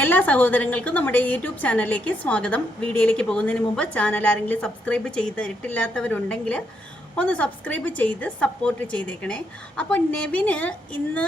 എല്ലാ സഹോദരങ്ങൾക്കും നമ്മുടെ യൂട്യൂബ് ചാനലിലേക്ക് സ്വാഗതം. വീഡിയോയിലേക്ക് പോകുന്നതിന് മുമ്പ് ചാനൽ ആരെങ്കിലും സബ്സ്ക്രൈബ് ചെയ്തിട്ടില്ലാത്തവരുണ്ടെങ്കിൽ ഒന്ന് സബ്സ്ക്രൈബ് ചെയ്ത് സപ്പോർട്ട് ചെയ്തേക്കണേ. അപ്പോൾ നെവിന് ഇന്ന്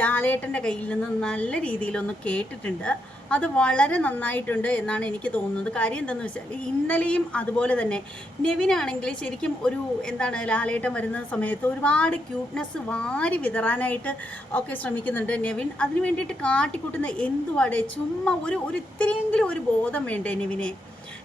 ലാലേട്ടന്റെ കയ്യിൽ നിന്ന് നല്ല രീതിയിലൊന്ന് കേട്ടിട്ടുണ്ട്. അത് വളരെ നന്നായിട്ടുണ്ട് എന്നാണ് എനിക്ക് തോന്നുന്നത്. കാര്യം എന്താണെന്ന് വെച്ചാൽ ഇന്നലെയും അതുപോലെ തന്നെ. നെവിനാണെങ്കിൽ ശരിക്കും ഒരു എന്താണ് ലാലേട്ടം വരുന്ന സമയത്ത് ഒരുപാട് ക്യൂട്ട്നെസ് വാരി വിതറാനായിട്ട് ഒക്കെ ശ്രമിക്കുന്നുണ്ട് നെവിൻ. അതിന് വേണ്ടിയിട്ട് കാട്ടിക്കൂട്ടുന്ന എന്തുവാടെ? ചുമ്മാ ഒരു ഒരു ഇത്തിരിയെങ്കിലും ഒരു ബോധം വേണ്ടേ നെവിനെ?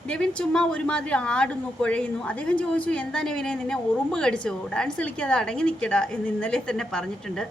നെവിൻ ചുമ്മാ ഒരുമാതിരി ആടുന്നു കുഴയുന്നു. അദ്ദേഹം ചോദിച്ചു എന്താ നെവിനെ നിന്നെ ഉറുമ്പ് കടിച്ചോ? ഡാൻസ് കളിക്കാതെ അടങ്ങി നിൽക്കടാ എന്ന് ഇന്നലെ തന്നെ പറഞ്ഞിട്ടുണ്ട്.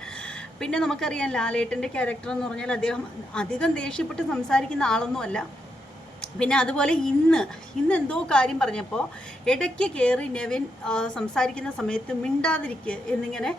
പിന്നെ നമുക്കറിയാം ലാലേട്ടന്റെ ക്യാരക്ടർ എന്ന് പറഞ്ഞാൽ അദ്ദേഹം അധികം ദേഷ്യപ്പെട്ട് സംസാരിക്കുന്ന ആളൊന്നുമല്ല. പിന്നെ അതുപോലെ ഇന്ന് ഇന്ന് എന്തോ കാര്യം പറഞ്ഞപ്പോൾ ഇടയ്ക്ക് കയറി നെവിൻ സംസാരിക്കുന്ന സമയത്ത് മിണ്ടാതിരിക്കുക എന്നിങ്ങനെ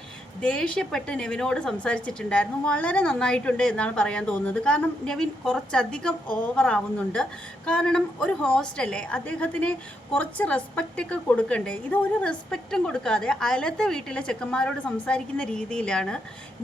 ദേഷ്യപ്പെട്ട് നെവിനോട് സംസാരിച്ചിട്ടുണ്ടായിരുന്നു. വളരെ നന്നായിട്ടുണ്ട് എന്നാണ് പറയാൻ തോന്നുന്നത്. കാരണം നെവിൻ കുറച്ചധികം ഓവർ ആവുന്നുണ്ട്. കാരണം ഒരു ഹോസ്റ്റല്ലേ അദ്ദേഹത്തിന് കുറച്ച് റെസ്പെക്റ്റൊക്കെ കൊടുക്കണ്ടേ? ഇത് ഒരു റെസ്പെക്റ്റും കൊടുക്കാതെ അയലത്തെ വീട്ടിലെ ചെക്കന്മാരോട് സംസാരിക്കുന്ന രീതിയിലാണ്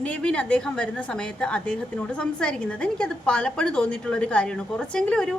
നെവിൻ അദ്ദേഹം വരുന്ന സമയത്ത് അദ്ദേഹത്തിനോട് സംസാരിക്കുന്നത്. എനിക്കത് പലപ്പോഴും തോന്നിയിട്ടുള്ള ഒരു കാര്യമാണ്. കുറച്ചെങ്കിലും ഒരു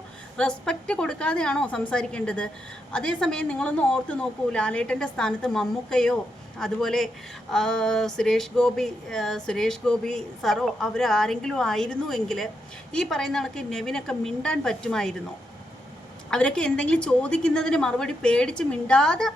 റെസ്പെക്റ്റ് കൊടുക്കാതെയാണോ സംസാരിക്കേണ്ടത്? അതേസമയം നിങ്ങളൊന്നും ഓർത്ത് നോക്കൂ ലാലേട്ടന്റെ സ്ഥാനത്ത് മമ്മൂക്കയോ അതുപോലെ സുരേഷ് ഗോപി സുരേഷ് ഗോപി സാറോ അവർ ആരെങ്കിലും ആയിരുന്നു എങ്കിൽ ഈ പറയുന്ന കണക്ക് നെവിനൊക്കെ മിണ്ടാൻ പറ്റുമായിരുന്നോ? അവരൊക്കെ എന്തെങ്കിലും ചോദിക്കുന്നതിന് മറുപടി പേടിച്ച് മിണ്ടാതെ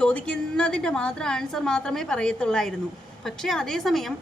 ചോദിക്കുന്നതിന്റെ മാത്രം ആൻസർ മാത്രമേ പറയത്തുള്ളായിരുന്നു. പക്ഷേ അതേസമയം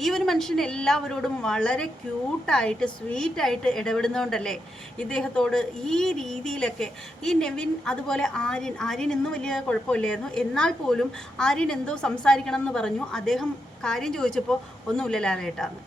ഈ ഒരു മനുഷ്യൻ എല്ലാവരോടും വളരെ ക്യൂട്ടായിട്ട് സ്വീറ്റായിട്ട് ഇടപെടുന്നതുകൊണ്ടല്ലേ ഇദ്ദേഹത്തോട് ഈ രീതിയിലൊക്കെ ഈ നെവിൻ അതുപോലെ ആര്യൻ ആര്യൻ ഇന്നും വലിയ കുഴപ്പമില്ലായിരുന്നു. എന്നാൽ പോലും ആര്യൻ എന്തോ സംസാരിക്കണം എന്ന് പറഞ്ഞു. അദ്ദേഹം കാര്യം ചോദിച്ചപ്പോൾ ഒന്നുമില്ല ലാലേട്ടാന്ന്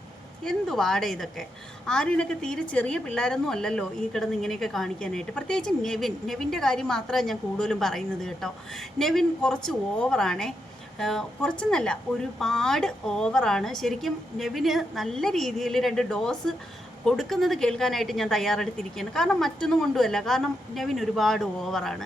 എന്തു വാട ഇതൊക്കെ? ആര്യനൊക്കെ തീരെ ചെറിയ പിള്ളേരൊന്നും അല്ലല്ലോ ഈ കിടന്ന് ഇങ്ങനെയൊക്കെ കാണിക്കാനായിട്ട്. പ്രത്യേകിച്ച് നെവിൻ നെവിന്റെ കാര്യം മാത്രമേ ഞാൻ കൂടുതലും പറയുന്നത് കേട്ടോ. നെവിൻ കുറച്ച് ഓവറാണേ കുറച്ചെന്നല്ല ഒരുപാട് ഓവറാണ് ശരിക്കും നെവിന് നല്ല രീതിയിൽ രണ്ട് ഡോസ് കൊടുക്കുന്നത് കേൾക്കാനായിട്ട് ഞാൻ തയ്യാറെടുത്തിരിക്കുകയാണ്. കാരണം മറ്റൊന്നും കൊണ്ടുമല്ല കാരണം നെവിൻ ഒരുപാട് ഓവറാണ്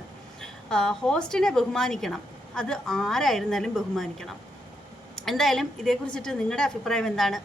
ഹോസ്റ്റിനെ ബഹുമാനിക്കണം. അത് ആരായിരുന്നാലും ബഹുമാനിക്കണം. എന്തായാലും ഇതേക്കുറിച്ചിട്ട് നിങ്ങളുടെ അഭിപ്രായം എന്താണ്?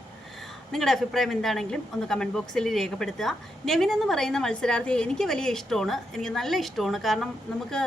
നിങ്ങളുടെ അഭിപ്രായം എന്താണെങ്കിലും ഒന്ന് കമന്റ് ബോക്സിൽ രേഖപ്പെടുത്തുക. നെവിൻ എന്ന് പറയുന്ന മത്സരാർത്ഥിയെ എനിക്ക് വലിയ ഇഷ്ടമാണ്. എനിക്ക് നല്ല ഇഷ്ടമാണ്. കാരണം നമുക്ക്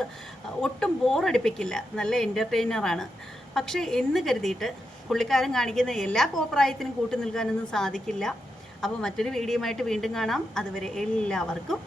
ഒട്ടും ബോറടിപ്പിക്കില്ല നല്ല എന്റർടൈനറാണ് പക്ഷേ എന്ന് കരുതിയിട്ട് പുള്ളിക്കാരൻ കാണിക്കുന്ന എല്ലാ കോപ്രായത്തിനും കൂട്ടു നിൽക്കാനൊന്നും സാധിക്കില്ല. അപ്പോൾ മറ്റൊരു വീഡിയോയുമായിട്ട് വീണ്ടും കാണാം. അതുവരെ എല്ലാവർക്കും